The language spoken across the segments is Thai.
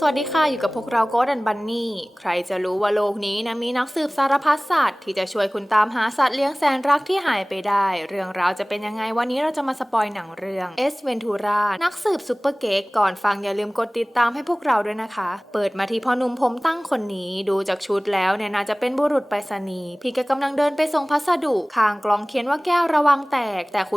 สวัสดีค่ะ อยู่กับพวกเราโกดันบันนี่ ใครจะรู้ว่าโลกนี้นะมีนักสืบสารพัดสัตว์ที่จะช่วยคุณตามหาสัตว์เลี้ยงแสนรักที่หายไปได้ เรื่องราวจะเป็นยังไงวันนี้เราจะมาสปอยหนังเรื่องเอสเวนทูรานักสืบซูเปอร์เก๊กก่อนฟังอย่าลืมกดติดตามให้พวกเราด้วยนะคะ เปิดมาที่พ่อหนุ่มผมตั้งคนนี้ ดูจากชุดแล้วเนี่ยน่าจะเป็นบุรุษไปรษณีย์พี่แกกำลังเดินไปส่งพัสดุข้างกล่องเขียนว่าแก้วระวังแตก แต่คุ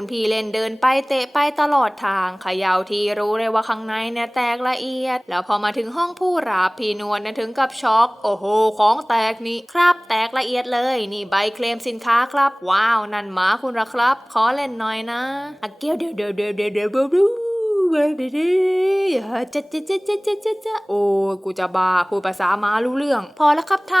ณพี่เล่นเดินไปเตะไปตลอดทางขย่าทีรู้เลยว่าข้างในเนี่ยแตกละเอียด แล้วพอมาถึงห้องผู้รับพี่นวลนั้นถึงกับช็อก โอ้โห ของแตกนี่ครับแตกละเอียดเลย นี่ใบเคลมสินค้าครับ ว้าว นั่นหมาคุณละครับ ขอเล่นหน่อยนะอะเกียวเดี๋ยวเดี๋ยวเดี๋ยวเดี๋ยวเดี๋ยว เดี๋ยวเดี๋ยวเดี๋ยวจะจะจะจะจะจะจะโอ้กูจะบ้าพูดภาษามารู้เรื่อง พอแล้วครับท่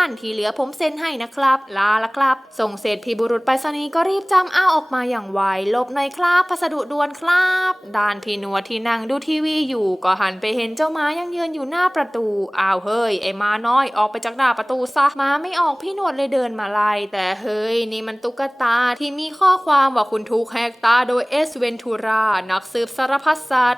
านที่เหลือผมเซ็นให้นะครับ ลาละครับ ส่งเสร็จพี่บุรุษไปรษณีย์ก็รีบจำอ้าออกมาอย่างไวหลบหน่อยครับพัสดุด่วนครับด้านพี่หนวที่นั่งดูทีวีอยู่ก็หันไปเห็นเจ้าม้ายังยืนอยู่หน้าประตูอ้าวเฮ้ยไอ้มาน้อยออกไปจากหน้าประตูซะม้าไม่ออกพี่นวดเลยเดินมาไล่แต่เฮ้ยนี่มันตุ๊กตาที่มีข้อความว่าคุณถูกแหกตาโดยเอสเวนทูรานักสืบสารพัดสัตว์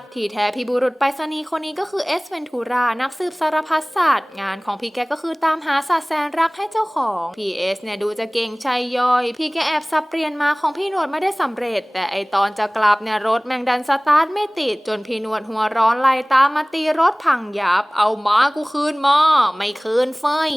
ที่แท้พี่บุรุษไปรษณีย์คนนี้ก็คือเอสเวนทูรานักสืบสารพัดสัตว์งานของพี่แกก็คือตามหาสัตว์แสนรักให้เจ้าของพีเอสเนี่ยดูจะเก่งชัยย่อย พี่แกแอบสับเปลี่ยนมาของพี่หนวดไม่ได้สำเร็จ แต่ไอตอนจะกลับเนี่ยรถแมงดันสตาร์ทไม่ติด จนพี่หนวดหัวร้อนไล่ตามมาตีรถพังยับ เอาม้ากูคืนมาไม่คืนเฟย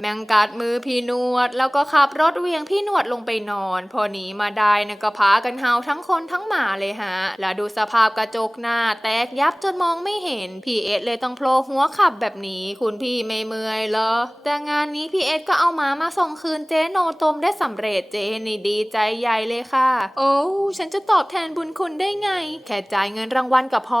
แมงกัดมือพี่นวด แล้วก็ขับรถเวียงพี่นวดลงไปนอน พอหนีมาได้นะก็พากันเฮาทั้งคนทั้งหมาเลยฮะ แล้วดูสภาพกระจกหน้า แตกยับจนมองไม่เห็น พี่เอ็ดเลยต้องโผล่หัวขับแบบนี้ คุณพี่ไม่เมื่อยเหรอ แต่งานนี้พี่เอ็ดก็เอาหมามาส่งคืนเจ๊โนตมได้สำเร็จเจ๊นี่ดีใจใหญ่เลยค่ะ โอ้ฉันจะตอบแทนบุญคุณได้ไง แค่จ่ายเงินรางวัลกับพอ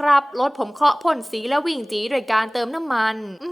ครับ รถผมเคาะพ่นสีและวิ่งจีโดยการเติมน้ำมัน อื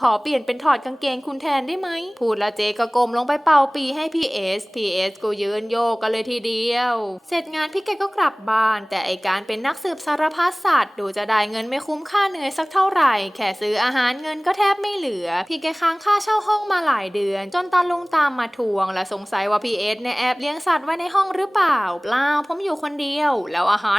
ขอเปลี่ยนเป็นถอดกางเกงคุณแทนได้ไหม พูดแล้วเจก็กลมลงไปเป่าปีให้พี่เอส พีเอสก็ยืนโยกกันเลยทีเดียว เสร็จงานพี่แกก็กลับบ้าน แต่ไอการเป็นนักสืบสารพัดสัตว์ดูจะได้เงินไม่คุ้มค่าเหนื่อยสักเท่าไหร่ แค่ซื้ออาหารเงินก็แทบไม่เหลือ พี่แกค้างค่าเช่าห้องมาหลายเดือน จนตาลุงตามมาทวง และสงสัยว่าพีเอสเนี่ยแอบเลี้ยงสัตว์ไว้ในห้องหรือเปล่าเปล่าผมอยู่คนเดียว แล้วอาหาร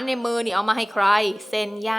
ในมือนี่เอามาให้ใคร เส้นใย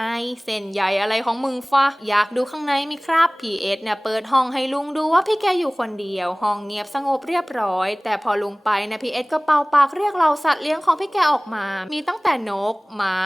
เส้นใยอะไรของมึงฟะอยากดูข้างในมิครับพีเอสเนี่ยเปิดห้องให้ลุงดูว่าพี่แกอยู่คนเดียว ห้องเงียบสงบเรียบร้อย แต่พอลุงไปนะพี่เอสก็เป่าปากเรียกเราสัตว์เลี้ยงของพี่แกออกมา มีตั้งแต่นก หมา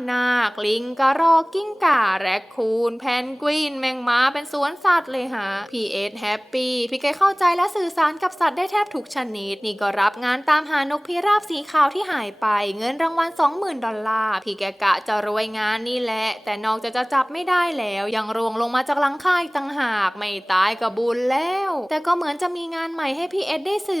นาค ลิงกระรอกกิ้งก่าแรคคูน แพนกวิน แมงม้าเป็นสวนสัตว์เลยฮะพี่เอสแฮปปี้พี่แกเข้าใจและสื่อสารกับสัตว์ได้แทบทุกชนิด นี่ก็รับงานตามหานกพิราบสีขาวที่หายไป เงินรางวัล20,000ดอลลาร์พี่แกกะจะรวยงานนี่แหละ แต่นอกจากจะจับไม่ได้แล้ว ยังรวงลงมาจากหลังคาอีกต่างหากไม่ตายกับบุญแล้ว แต่ก็เหมือนจะมีงานใหม่ให้พี่เอ็ดได้สื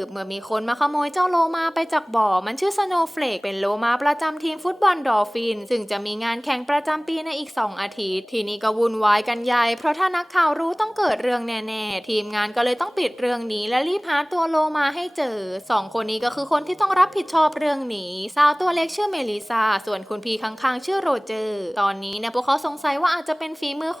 บ เมื่อมีคนมาขโมยเจ้าโลมาไปจากบ่อ มันชื่อสโนเฟลกเป็นโลมาประจำทีมฟุตบอลดอลฟิน ซึ่งจะมีงานแข่งประจำปีในอีก 2 อาทิตย์ ทีนี้ก็วุ่นวายกันใหญ่ เพราะถ้านักข่าวรู้ต้องเกิดเรื่องแน่ๆ ทีมงานก็เลยต้องปิดเรื่องนี้ และรีบหาตัวโลมาให้เจอสองคนนี้ก็คือคนที่ต้องรับผิดชอบเรื่องนี้สาวตัวเล็กชื่อเมลิซาส่วนคุณพี่ข้างๆชื่อโรเจอร์ ตอนนี้เนี่ยพวกเขาสงสัยว่าอาจจะเป็นฝีมือข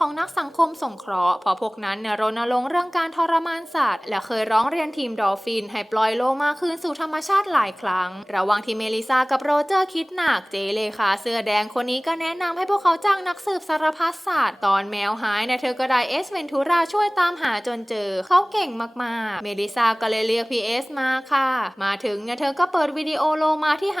องนักสังคมสงเคราะห์เพราะพวกนั้นเนี่ยรณรงค์เรื่องการทรมานสัตว์ และเคยร้องเรียนทีมดอลฟิน ให้ปล่อยโลมาคืนสู่ธรรมชาติหลายครั้ง ระหว่างที่เมลิซากับโรเจอร์คิดหนักเจเลขาเสื้อแดงคนนี้ก็แนะนำให้พวกเขาจ้างนักสืบสารพัดสัตว์ตอนแมวหายเนี่ยเธอก็ได้เอสเวนทูราช่วยตามหาจนเจอ เขาเก่งมากๆ เมลิซาก็เลยเรียกพีเอสมาค่ะ มาถึงเนี่ยเธอก็เปิดวิดีโอโลมาที่ห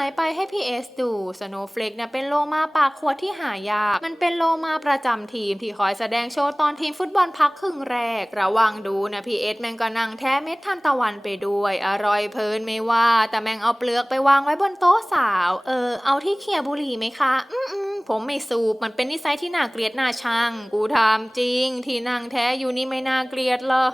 ายไปให้พีเอสดูสโนว์เฟลกเนี่ยเป็นโลมาปากขวดที่หายาก มันเป็นโลมาประจำทีมที่คอยแสดงโชว์ตอนทีมฟุตบอลพักคืรึ่งแรก ระวังดูนะพี่เอสแมงก็นั่งแท้เม็ดทันตะวันไปด้วย อร่อยเพลินไม่ว่า แต่แมงเอาเปลือกไปวางไว้บนโต๊ะสาว เออ เอาที่เขี่ยบุหรี่ไหมคะ อืมผมไม่สูบมันเป็นนิสัยที่น่าเกลียดน่าชัง กูถามจริง ที่นั่งแท้อยู่นี่ไม่น่าเกลียดเหรอ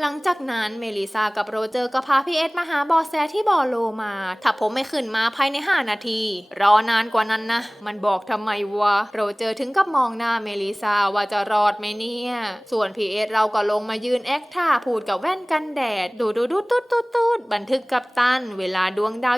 หลังจากนั้นเมลิซากับโรเจอร์ก็พาพี่เอ็ดมาหาบอสแซที่บอโลมา ถ้าผมไม่ขึ้นมาภายใน 5 นาที รอนานกว่านั้นนะ มันบอกทำไมวะ โรเจอร์ถึงกับมองหน้าเมลิซาว่าจะรอดไหมเนี่ย ส่วนพี่เอ็ดเราก็ลงมายืนแอคท่าพูดกับแว่นกันแดด ดูดูดูตุ๊ดตุ๊ดตุ๊ดบันทึกกับตัน เวลาดวงดาว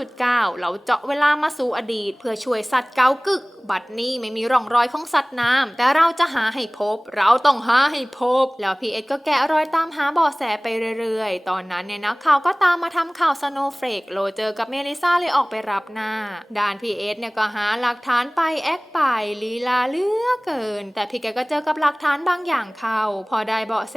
23.9 เราเจาะเวลามาสู่อดีต เพื่อช่วยสัตว์เกากึกบัดนี้ไม่มีร่องรอยของสัตว์น้ำแต่เราจะหาให้พบ เราต้องหาให้พบ แล้วพีเอสก็แกะรอยตามหาเบาะแสไปเรื่อยๆ ตอนนั้นเนี่ยนักข่าวก็ตามมาทำข่าวสโนเฟลกโลเจอกับเมลิซาเลยออกไปรับหน้าด่านพีเอสเนี่ยก็หาหลักฐานไปแอคไปลีลาเลือเกิน แต่พี่แกก็เจอกับหลักฐานบางอย่างเข้าพอได้เบาะแส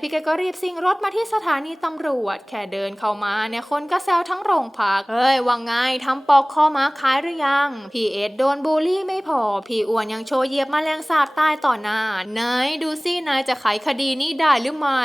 พี่แกก็รีบซิ่งรถมาที่สถานีตำรวจ แค่เดินเข้ามาเนี่ยคนก็แซวทั้งโรงพักเฮ้ยว่างไงทำปอกคอมาขายหรือยังพีเอสโดนบูลลี่ไม่พอพี่อ้วนยังโชว์เหยียบแมลงสาบใต้ต่อหน้าไหนดูสินายจะไขคดีนี้ได้หรือไม่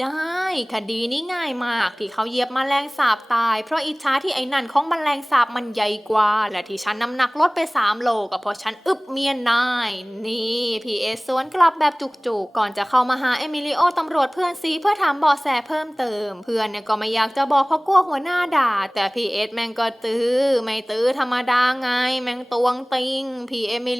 ได้คดีนี้ง่ายมากที่เขาเหยียบแมลงสาบตาย เพราะอิจฉาที่ไอ้นั่นของมแมลงสาบมันใหญ่กว่า และที่ฉันน้ำหนักลดไป3โลก็เพราะฉันอึบเมียนาย นี่พีเอสวนกลับแบบจุกๆ ก่อนจะเข้ามาหาเอมิลิโอตำรวจเพื่อนซีเพื่อถามเบาะแสเพิ่มเติม เพื่อนเนี่ยก็ไม่อยากจะบอกเพราะกลัวหัวหน้าด่า แต่พีเอสแม่งก็ตื้อไม่ตื้อธรรมดาไง แม่งตวงติงพีเอมิ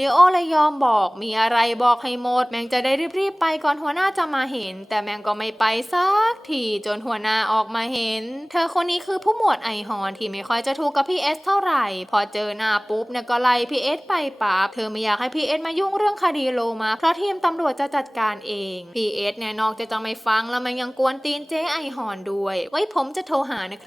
ลิโอเลยยอมบอกมีอะไรบอกให้หมด แมงจะได้รีบๆไปก่อนหัวหน้าจะมาเห็น แต่แมงก็ไม่ไปสักทีจนหัวหน้าออกมาเห็น เธอคนนี้คือผู้หมวดไอฮอนที่ไม่ค่อยจะถูกกับพี่เอสเท่าไหร่ พอเจอหน้าปุ๊บเนี่ยก็ไล่พี่เอสไปปับเธอไม่อยากให้พี่เอสมายุ่งเรื่องคดีโลมา เพราะทีมตำรวจจะจัดการเองพี่เอสเนี่ยนอกจากจะไม่ฟังแล้วมันยังกวนตีนเจ๊ไอฮอนด้วย ไว้ผมจะโทรหานะค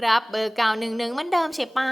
รับ เบอร์เก้าหนึ่งหนึ่งเหมือนเดิมใช่เปล่า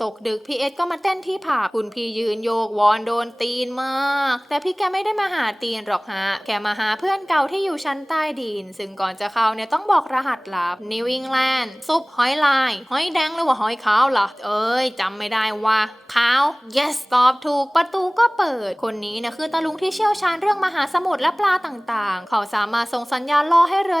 ตกดึกพี่เอสก็มาเต้นที่ผับคุณพี่ยืนโยกวอนโดนตีนมาก แต่พี่แกไม่ได้มาหาตีนหรอกฮะ แกมาหาเพื่อนเก่าที่อยู่ชั้นใต้ดิน ซึ่งก่อนจะเข้าเนี่ยต้องบอกรหัสลับนิวอิงแลนด์ซุปหอยลาย หอยแดงหรือว่าหอยขาวล่ะ เอ้ยจำไม่ได้ว่าขาว yes ตอบถูกประตูก็เปิด คนนี้นะคือตะลุงที่เชี่ยวชาญเรื่องมหาสมุทรและปลาต่างๆ เขาสามารถส่งสัญญาณล่อให้เรือ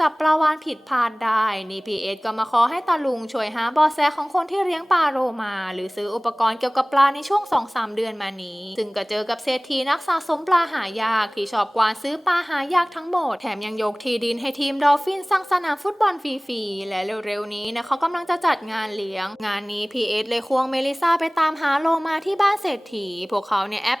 จับปลาวานผิดพลาดได้นี่พีเอสก็มาขอให้ตะลุงช่วยหาบอแสของคนที่เลี้ยงปลาโรมา หรือซื้ออุปกรณ์เกี่ยวกับปลาในช่วง 2-3 เดือนมานี้ซึ่งก็เจอกับเศรษฐีนักสะสมปลาหายากที่ชอบกวานซื้อปลาหายากทั้งหมด แถมยังยกที่ดินให้ทีมดอลฟินสร้างสนามฟุตบอลฟรีๆ และเร็วๆนี้นะเขากำลังจะจัดงานเลี้ยง งานนี้พีเอสเลยควงเมลิซาไปตามหาโลมาที่บ้านเศรษฐี พวกเขาเนี่ยแอป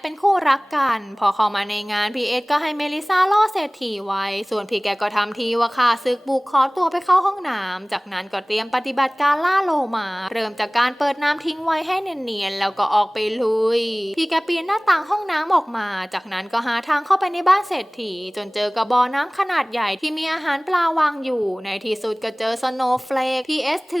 เป็นคู่รักกัน พอเข้ามาในงานพีเอสก็ให้เมลิซาล่อเศรษฐีไว้ ส่วนพี่แกก็ทำทีว่าค่าซึกบุกขอตัวไปเข้าห้องน้ำจากนั้นก็เตรียมปฏิบัติการล่าโลมา เริ่มจากการเปิดน้ำทิ้งไว้ให้เนียนๆแล้วก็ออกไปลุยพีแกปีนหน้าต่างห้องน้ำออกมา จากนั้นก็หาทางเข้าไปในบ้านเศรษฐี จนเจอกระบอน้ำขนาดใหญ่ที่มีอาหารปลาวางอยู่ ในที่สุดก็เจอสโนว์เฟลกพีเอสถื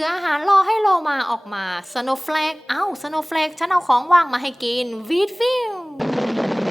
ออาหารรอให้โลมาออกมาสโนว์เฟลกเอ้าสโนว์เฟลกฉันเอาของวางมาให้กินวีดฟิว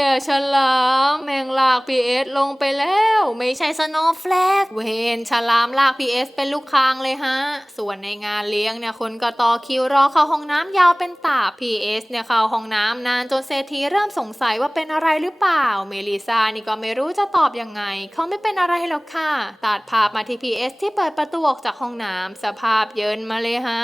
ยฉลามแมงลากพีเอสลงไปแล้ว ไม่ใช่สโนว์แฟลกเวนฉลามลากพีเอสเป็นลูกคางเลยฮะ ส่วนในงานเลี้ยงเนี่ยคนก็ต่อคิวรอเข้าห้องน้ำยาวเป็นตาพีเอสเนี่ยเข้าห้องน้ำนานจนเศรษฐีเริ่มสงสัยว่าเป็นอะไรหรือเปล่า เมลิซานี่ก็ไม่รู้จะตอบยังไง เขาไม่เป็นอะไรหรอกค่ะ ตัดภาพมาที่พีเอสที่เปิดประตูออกจากห้องน้ำสภาพเยินมาเลยฮะ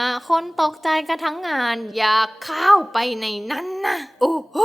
คนตกใจกันทั้งงาน อยากเข้าไปในนั้นนะโอ้โห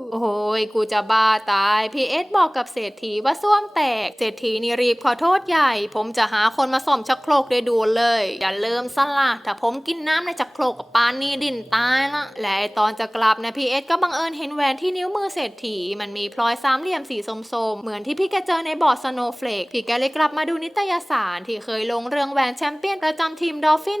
โอ้ยกูจะบ้าตายพีเอสบอกกับเศรษฐีว่าส้วมแตก เศรษฐีนี่รีบขอโทษใหญ่ ผมจะหาคนมาซ่อมชักโครกได้ด่วนเลย อย่าเริ่มสละถ้าผมกินน้ำในชักโครกกับปานนี่ดินตายละและไอตอนจะกลับนะพีเอสก็บังเอิญเห็นแหวนที่นิ้วมือเศรษฐี มันมีพลอยสามเหลี่ยมสีสมๆเหมือนที่พี่แกเจอในบอร์ดสโนว์เฟลกพี่แกเลยกลับมาดูนิตยสารที่เคยลงเรื่องแหวนแชมเปี้ยนประจำทีมดอลฟิน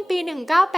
ปี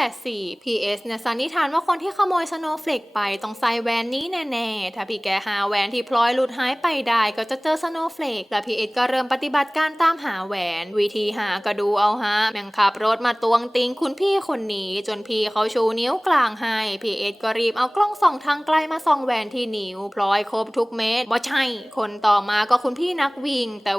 1984 PS เนี่ยสันนิษฐานว่าคนที่ขโมยสโนว์เฟลกไปต้องใส่แหวนนี้แน่ๆถ้าพี่แกหาแหวนที่พลอยหลุดหายไปได้ก็จะเจอสโนว์เฟลกและพีเอสก็เริ่มปฏิบัติการตามหาแหวน วิธีหาก็ดูเอาฮะแม่งขับรถมาตวงติงคุณพี่คนนี้ จนพี่เขาชูนิ้วกลางให้พีเอสก็รีบเอากล้องส่องทางไกลมาส่องแหวนที่นิ้วพลอยครบทุกเม็ดบ่ใช่ คนต่อมาก็คุณพี่นักวิ่ง แต่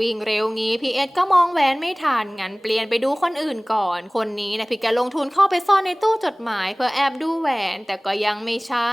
วิ่งเร็วงี้พีเอสก็มองแหวนไม่ทันงั้นเปลี่ยนไปดูคนอื่นก่อน คนนี้นะพี่แกลงทุนเข้าไปซ่อนในตู้จดหมาย เพื่อแอบดูแหวน แต่ก็ยังไม่ใช่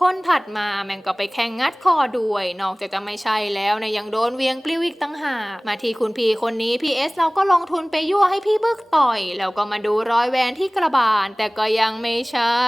คนถัดมาแม่งก็ไปแข่งงัดคอด้วย นอกจากจะไม่ใช่แล้วนะยังโดนเวียงปลิวอีกตั้งหากมาที่คุณพี่คนนี้พีเอสเราก็ลงทุนไปยั่วให้พี่บึกต่อย แล้วก็มาดูรอยแหวนที่กระบาล แต่ก็ยังไม่ใช่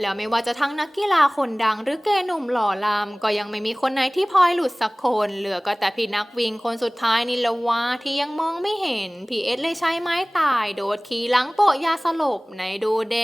แล้วไม่ว่าจะทั้งนักกีฬาคนดังหรือเกย์หนุ่มหล่อลำก็ยังไม่มีคนไหนที่พลอยหลุดสักคนเหลือก็แต่พี่นักวิ่งคนสุดท้ายนี่ละวะที่ยังมองไม่เห็นพีเอสเลยใช้ไม้ตาย โดดขี่หลังโปะยาสลบไหนดูเด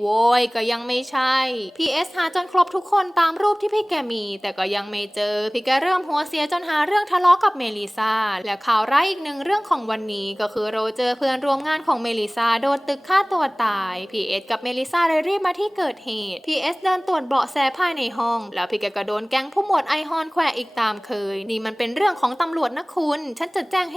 โวยก็ยังไม่ใช่พีเอสหาจนครบทุกคนตามรูปที่พี่แกมี แต่ก็ยังไม่เจอพี่แกเริ่มหัวเสียจนหาเรื่องทะเลาะกับเมลิซาและข่าวร้ายอีกหนึ่งเรื่องของวันนี้ก็คือโรเจอร์เพื่อนร่วมงานของเมลิซาโดนตึกฆ่าตัวตายพีเอสกับเมลิซาเลยรีบมาที่เกิดเหตุพีเอสเดินตรวจเบาะแสภายในห้อง แล้วพี่แกก็โดนแก๊งผู้หมวดไอฮอนแขวอีกตามเคย นี่มันเป็นเรื่องของตำรวจนะคุณ ฉันจะแจ้งใ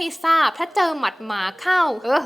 ห้ทราบ ถ้าเจอหมัดหมาเข้าเออ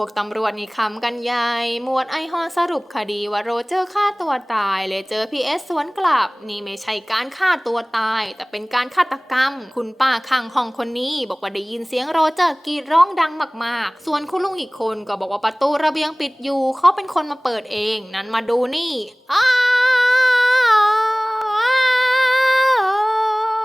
วกตำรวจนี่คำกันใหญ่หมวดไอฮอนสรุปคดีว่าโรเจอร์ฆ่าตัวตาย เลยเจอพีเอสสวนกลับ นี่ไม่ใช่การฆ่าตัวตาย แต่เป็นการฆาตกรรม คุณป้าข้างห้องคนนี้ บอกว่าได้ยินเสียงโรเจอร์กรีดร้องดังมากๆ ส่วนคุณลุงอีกคนก็บอกว่าประตูระเบียงปิดอยู่เขาเป็นคนมาเปิดเอง นั้นมาดูนี่อ้า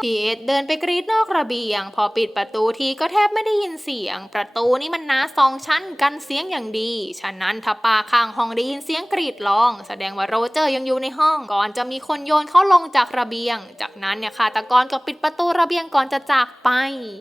พีเอสเดินไปกรีดนอกระเบียง พอปิดประตูทีก็แทบไม่ได้ยินเสียง ประตูนี่มันนาสองชั้นกันเสียงอย่างดี ฉะนั้นถ้าป้าข้างห้องได้ยินเสียงกรีดร้อง แสดงว่าโรเจอร์ยังอยู่ในห้อง ก่อนจะมีคนโยนเขาลงจากระเบียง จากนั้นเนี่ยฆาตกรก็ปิดประตูระเบียงก่อนจะจากไป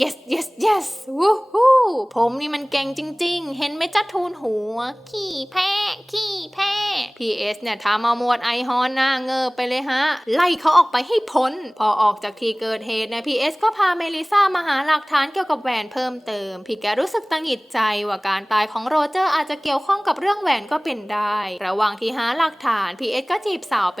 yes yes yes วู้ฮู้ผมนี่มันเก่งจริง ๆ เห็นไหมจ้าทูนหัว ขี้แพ้ขี้แพ้ PS เนี่ยทำเอาหมวดไอฮอนหน้าเงอไปเลยฮะ ไล่เขาออกไปให้พ้น พอออกจากทีเกเกิดเหตุเนี่ย PS ก็พาเมลิซามาหาหลักฐานเกี่ยวกับแหวนเพิ่มเติม พี่แกรู้สึกตังหิดใจว่าการตายของโรเจอร์อาจจะเกี่ยวข้องกับเรื่องแหวนก็เป็นได้ ระหว่างที่หาหลักฐาน PS ก็จีบสาวไป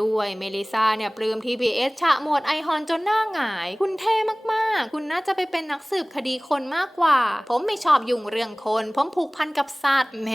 ด้วย เมลิซาเนี่ยปลื้มที่ PS ฉะหมดไอฮอนจนหน้าหงาย คุณเท่มากๆ คุณน่าจะไปเป็นนักสืบคดีคนมากกว่า ผมไม่ชอบยุ่งเรื่องคน ผมผูกพันกับสัตว์แหม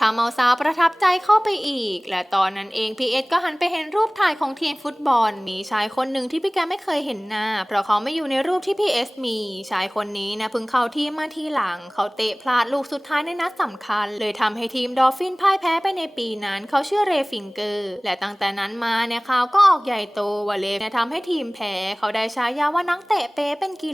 ทำเอาสาวประทับใจเข้าไปอีก และตอนนั้นเอง PS ก็หันไปเห็นรูปถ่ายของทีมฟุตบอล มีชายคนหนึ่งที่พี่แกไม่เคยเห็นหน้าเพราะเขาไม่อยู่ในรูปที่ PS มี ชายคนนี้นะเพิ่งเข้าทีมมาทีหลัง เขาเตะพลาดลูกสุดท้ายในนัดสำคัญ เลยทำให้ทีมดอฟฟินพ่ายแพ้ไปในปีนั้น เขาชื่อเรฟิงเกอร์ และตั้งแต่นั้นมาเนี่ยข่าวก็ออกใหญ่โตว่าเลฟเนี่ยทำให้ทีมแพ้เขาได้ฉายาว่านักเตะเป๊ะเป็นกิ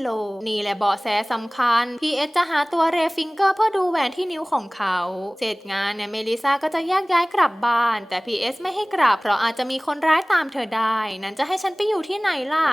โล นี่แหละเบาะแสสำคัญ PS จะหาตัวเรฟิงเกอร์เพื่อดูแหวนที่นิ้วของเขา เสร็จงานเนี่ยเมลิซาก็จะแยกย้ายกลับบ้าน แต่ PS ไม่ให้กลับ เพราะอาจจะมีคนร้ายตามเธอได้ นั้นจะให้ฉันไปอยู่ที่ไหนล่ะ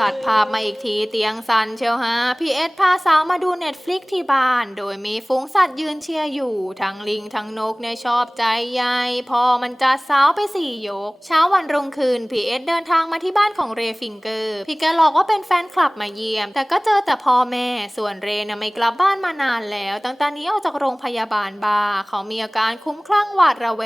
ตัดภาพมาอีกทีเตียงสันเชียวฮะ พีเอสพาสาวมาดูเน็ตฟลิกที่บ้าน โดยมีฝูงสัตว์ยืนเชียร์อยู่ ทั้งลิงทั้งนกเนี่ยชอบใจใหญ่พอมันจะสาวไปสี่ยก เช้าวันรุ่งขึ้นพีเอสเดินทางมาที่บ้านของเรฟิงเกอร์ พี่แกหลอกว่าเป็นแฟนคลับมาเยี่ยม แต่ก็เจอแต่พ่อแม่ ส่วนเรน่ะไม่กลับบ้านมานานแล้ว ตั้งแต่นี้ออกจากโรงพยาบาลบาเขามีอาการคลุ้มคลั่งหวาดระแว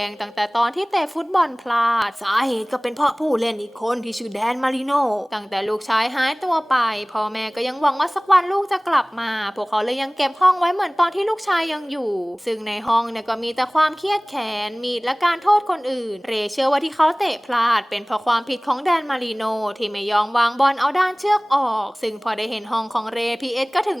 ง ตั้งแต่ตอนที่เตะฟุตบอลพลาด สาเหตุก็เป็นเพราะผู้เล่นอีกคนที่ชื่อแดนมาริโนตั้งแต่ลูกชายหายตัวไปพ่อแม่ก็ยังหวังว่าสักวันลูกจะกลับมา พวกเขาเลยยังเก็บห้องไว้เหมือนตอนที่ลูกชายยังอยู่ ซึ่งในห้องเนี่ยก็มีแต่ความเครียดแค้นมีดและการโทษคนอื่น เรเชื่อว่าที่เขาเตะพลาด เป็นเพราะความผิดของแดนมาริโนที่ไม่ยอมวางบอลเอาด้านเชือกออก ซึ่งพอได้เห็นห้องของเรพีเอสก็ถึง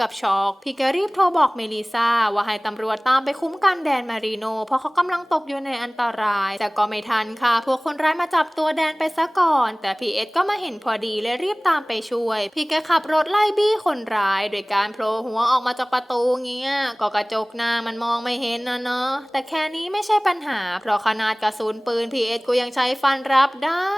กับช็อกพี่แกรีบโทรบอกเมลิซาว่าให้ตำรวจตามไปคุ้มกันแดนมาริโนเพราะเขากำลังตกอยู่ในอันตราย แต่ก็ไม่ทันค่ะพวกคนร้ายมาจับตัวแดนไปซะก่อน แต่พีเอสก็มาเห็นพอดีเลยรีบตามไปช่วย พี่แกขับรถไล่บี้คนร้ายโดยการโผล่หัวออกมาจากประตูเงี้ยก็กระจกหน้ามันมองไม่เห็นนะเนาะแต่แค่นี้ไม่ใช่ปัญหา เพราะขนาดกระสุนปืนพีเอสก็ยังใช้ฟันรับได้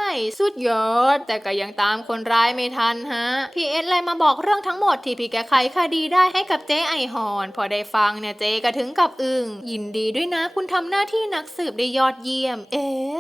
สุดยอด แต่ก็ยังตามคนร้ายไม่ทันฮะพีเอสเลยมาบอกเรื่องทั้งหมดที่พี่แกไขคดีได้ให้กับเจ๊ไอฮอน พอได้ฟังเนี่ยเจ๊ก็ถึงกับอึ้งยินดีด้วยนะคุณทำหน้าที่นักสืบได้ยอดเยี่ยม เอ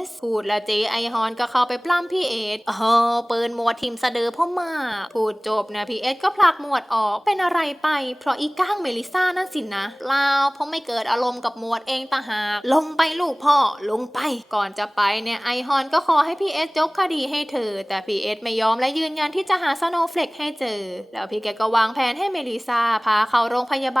สพูดแล้วเจ๊ไอฮอนก็เข้าไปปล้ำพี่เอสเออเปินหมวดทีมสะเดอพ่อมา พูดจบเนี่ยพีเอสก็ผลักหมวดออกเป็นอะไรไป เพราะอีก้างเมลิซ่านั่นสินะเปล่าเพราะไม่เกิดอารมณ์กับหมวดเองตาหากลงไปลูกพ่อลงไป ก่อนจะไปเนี่ยไอฮอนก็ขอให้พีเอสยกคดีให้เธอ แต่พีเอสไม่ยอมและยืนยันที่จะหาสโนเฟลกให้เจอ แล้วพี่แกก็วางแผนให้เมลิซาพาเข้าโรงพยาบ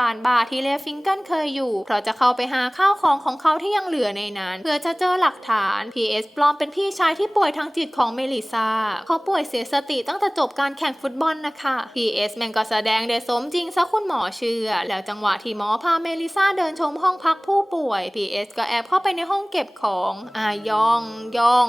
าลบาร์ที่เลฟิงเกิลเคยอยู่ เพราะจะเข้าไปหาข้าวของของเขาที่ยังเหลือในนั้น เพื่อจะเจอหลักฐานพีเอสปลอมเป็นพี่ชายที่ป่วยทางจิตของเมลิซาเขาป่วยเสียสติตั้งแต่จบการแข่งฟุตบอลนะคะพีเอสแมงก็แสดงได้สมจริงซะคุณหมอเชื่อ แล้วจังหวะที่หมอพาเมลิซาเดินชมห้องพักผู้ป่วยพีเอสก็แอบเข้าไปในห้องเก็บของอายองยอง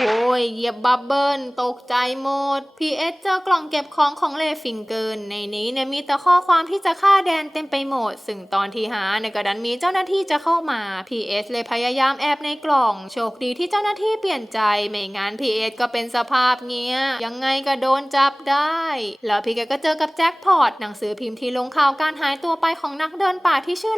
โอ้ยเหยียบบับเบิลตกใจหมด PS เจอกล่องเก็บของของเลฟิงเกิน ในนี้เนี่ยมีแต่ข้อความที่จะฆ่าแดนเต็มไปหมด ซึ่งตอนที่หาเนี่ยก็ดันมีเจ้าหน้าที่จะเข้ามา PS เลยพยายามแอบในกล่อง โชคดีที่เจ้าหน้าที่เปลี่ยนใจ ไม่งั้น PS ก็เป็นสภาพเงี้ย ยังไงก็โดนจับได้ แล้วพี่แกก็เจอกับแจ็คพอตหนังสือพิมพ์ที่ลงข่าวการหายตัวไปของนักเดินป่าที่ชื่อ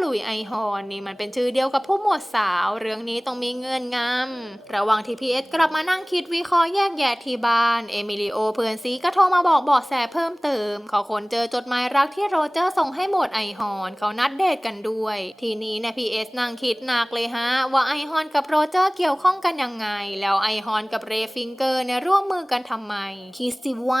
หลุยไอฮอนนี่มันเป็นชื่อเดียวกับผู้หมวดสาว เรื่องนี้ต้องมีเงื่อนงำระหว่างที่ PS กลับมานั่งคิดวิเคราะห์แยกแยะที่บ้าน เอมิลิโอเพื่อนซีก็โทรมาบอกเบาะแสเพิ่มเติมเขาคนเจอจดหมายรักที่โรเจอร์ส่งให้หมวดไอฮอน เขานัดเดทกันด้วย ทีนี้เนี่ย PS นั่งคิดหนักเลยฮะ ว่าไอฮอนกับโรเจอร์เกี่ยวข้องกันยังไง แล้วไอฮอนกับเรฟิงเกอร์เนี่ยร่วมมือกันทำไม คิดสิว่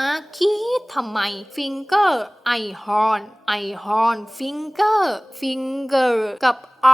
าคิดทำไมฟิงเกอร์ไอฮอนไอฮอนฟิงเกอร์ฟิงเกอร์กับไอ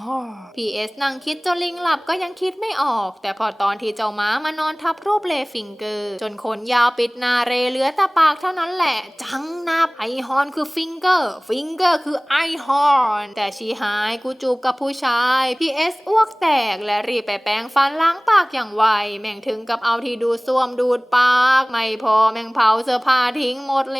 ฮอน PS นั่งคิดจนลิงหลับก็ยังคิดไม่ออก แต่พอตอนที่เจ้าม้ามานอนทับรูปเลฟิงเกอร์ จนขนยาวปิดหนาเรเหลือแต่ปากเท่านั้นแหละ จังนับไอฮอนคือฟิงเกอร์ ฟิงเกอร์คือไอฮอนแต่ชีหายกูจูบกับผู้ชาย PS อ้วกแตกและรีบไปแปรงฟันล้างปากอย่างไว แม่งถึงกับเอาที่ดูซ่วมดูดปาก ไม่พอแม่งเผาเสื้อผ้าทิ้งหมดเล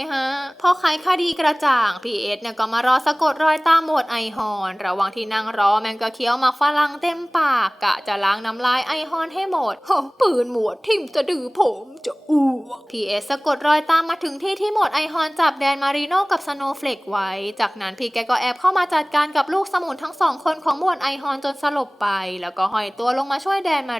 ยฮะพอไขคดีกระจ่าง PS เนี่ยก็มารอสะกดรอยตามหมดไอฮอน ระหว่างที่นั่งรอแม่งก็เคี้ยวมาฝรั่งเต็มปากกะจะล้างน้ำลายไอฮอนให้หมดปืนหมวดทิมจะดื้อผมจะอ้วก PS สะกดรอยตามมาถึงที่ที่หมดไอฮอนจับแดนมารีโนกับสโนว์เฟลกไว้ จากนั้นพีแกก็แอบเข้ามาจัดการกับลูกสมุนทั้งสองคนของหมวดไอฮอนจนสลบไป แล้วก็ห้อยตัวลงมาช่วยแดนมา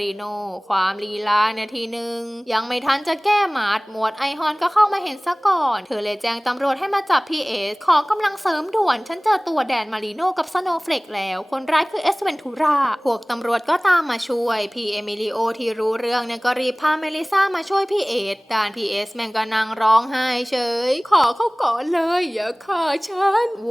รีโน ความลีลาเนี่ยทีหนึ่งยังไม่ทันจะแก้หมาดหมวดไอฮอนก็เข้ามาเห็นซะก่อน เธอเลยแจ้งตำรวจให้มาจับพีเอสขอกำลังเสริมด่วน ฉันเจอตัวแดนมารีโนกับสโนว์เฟลกแล้ว คนร้ายคือเอสเวนทูราพวกตำรวจก็ตามมาช่วย พี่เอมิลิโอที่รู้เรื่องเนี่ยก็รีบพาเมลิซามาช่วยพี่เอสด่านพีเอสแม่งก็นั่งร้องไห้เฉย ขอเขาก่อนเลยอย่าฆ่าฉัน โว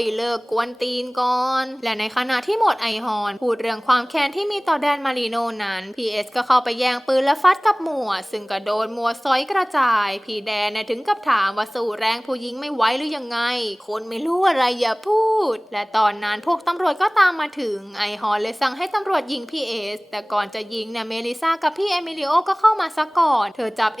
ยเลิกกวนตีนก่อน และในขณะที่หมดไอฮอน พูดเรื่องความแค้นที่มีต่อแดนมารีโนนั้นพีเอสก็เข้าไปแย่งปืนและฟัดกับหมวดซึ่งก็โดนหมวดซอยกระจาย พี่แดนเนี่ยถึงกับถามว่าสู้แรงผู้หญิงไม่ไหวหรือยังไง คนไม่รู้อะไรอย่าพูด และตอนนั้นพวกตำำรวจก็ตามมาถึงไอฮอนเลยสั่งให้ตำรวจยิงพี่เอสแต่ก่อนจะยิงเนี่ยเมลิซากับพี่เอมิลิโอก็เข้ามาซะก่อน เธอจับเ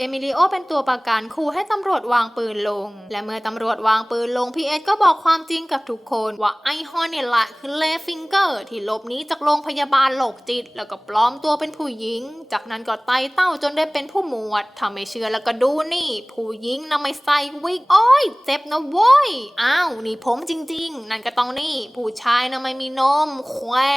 อมิลิโอเป็นตัวประกันขู่ให้ตำรวจวางปืนลง และเมื่อตำรวจวางปืนลงพี่เอสก็บอกความจริงกับทุกคนว่าไอฮอนเนี่ยแหละคือเลฟิงเกอร์ที่หลบหนีจากโรงพยาบาลโรคจิต แล้วก็ปลอมตัวเป็นผู้หญิง จากนั้นก็ไต่เต้าจนได้เป็นผู้หมวดถ้าไม่เชื่อแล้วก็ดูนี่ ผู้หญิงนะไม่ใส่วิกโอ้ยเจ็บนะโว้ยอ้าวนี่ผมจริง ๆ นั่นก็ต้องนี่ ผู้ชายนะไม่ไมมีนม แคว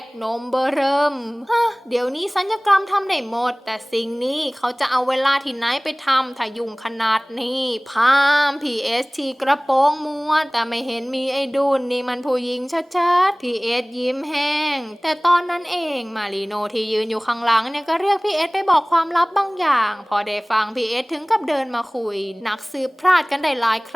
กนมเบอร์เริ่มฮะเดี๋ยวนี้สัญญกรรมทำได้หมด แต่สิ่งนี้เขาจะเอาเวลาที่ไหนไปทำถ้ายุ่งขนาดนี้พามพีเอสทีกระโปรงมัวแต่ไม่เห็นมีไอ้ดุนนี่มันผู้หญิงชัดๆพีเอสยิ้มแห้ง แต่ตอนนั้นเองมารีโนที่ยืนอยู่ข้างหลังเนี่ยก็เรียกพีเอสไปบอกความลับบางอย่าง พอได้ฟังพีเอสถึงกับเดินมาคุย นักสืบพลาดกันได้หลายค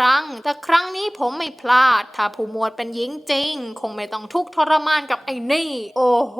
รั้ง แต่ครั้งนี้ผมไม่พลาด ถ้าผู้หมวดเป็นหญิงจริง คงไม่ต้องทุกข์ทรมานกับไอ้นี่ โอ้โห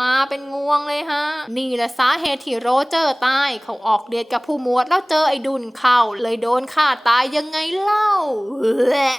มาเป็นงวงเลยฮะ นี่แหละสาเหตุที่โรเจอร์ตายเขาออกเดทกับผู้หมวดแล้วเจอไอ้ดุนเข้าเลยโดนฆ่าตายยังไงเล่า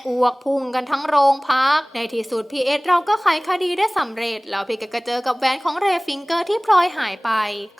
อ้วกพุ่งกันทั้งโรงพัก ในที่สุดพีเอสเราก็ไขคดีได้สำเร็จ แล้วพี่ก็เจอกับแหวนของเรฟิงเกอร์ที่พลอยหายไป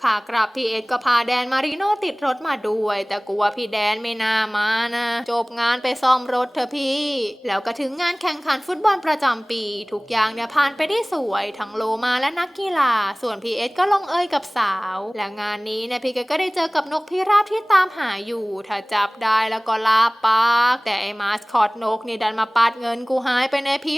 ขากลับพีเอสก็พาแดนมาริโนติดรถมาด้วย แต่กลัวพี่แดนไม่น่ามานะ จบงานไปซ่อมรถเถอะพี่ แล้วก็ถึงงานแข่งขันฟุตบอลประจำปี ทุกอย่างางเนี่ยผ่านไปได้สวย ทั้งโลมาและนักกีฬา ส่วนพีเอสก็ลงเอยกับสาว และงานนี้เนี่ยพี่ก็ได้เจอกับนกพิราบที่ตามหาอยู่ ถ้าจับได้แล้วก็ลาปากแต่ไอ้มาสคอตนกนี่ดันมาปาดเงินกูหายไปในพริ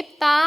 บตา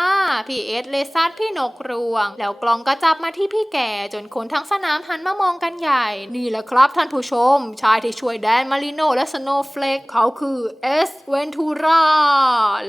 พีเอสเลยซัดพี่นกรวง แล้วกลองก็จับมาที่พี่แก่จนคนทั้งสนามหันมามองกันใหญ่ นี่แหละครับท่านผู้ชม ชายที่ช่วยแดนมาริโนและสโนว์เฟลกเขาคือเอสเวนทูรา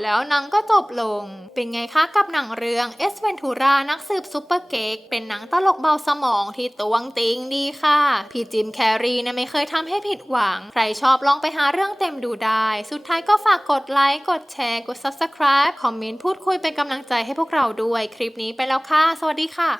แล้วหนังก็จบลง เป็นไงคะกับหนังเรื่องเอสเวนทูรานักสืบซุปเปอร์เก๊กเป็นหนังตลกเบาสมองที่ตวงติงดีค่ะ พี่จิมแคร์รีเนี่ยไม่เคยทำให้ผิดหวัง ใครชอบลองไปหาเรื่องเต็มดูได้ สุดท้ายก็ฝากกดไลค์ กดแชร์ กด Subscribe คอมเมนต์พูดคุยเป็นกำลังใจให้พวกเราด้วย คลิปนี้ไปแล้วค่ะ สวัสดีค่ะ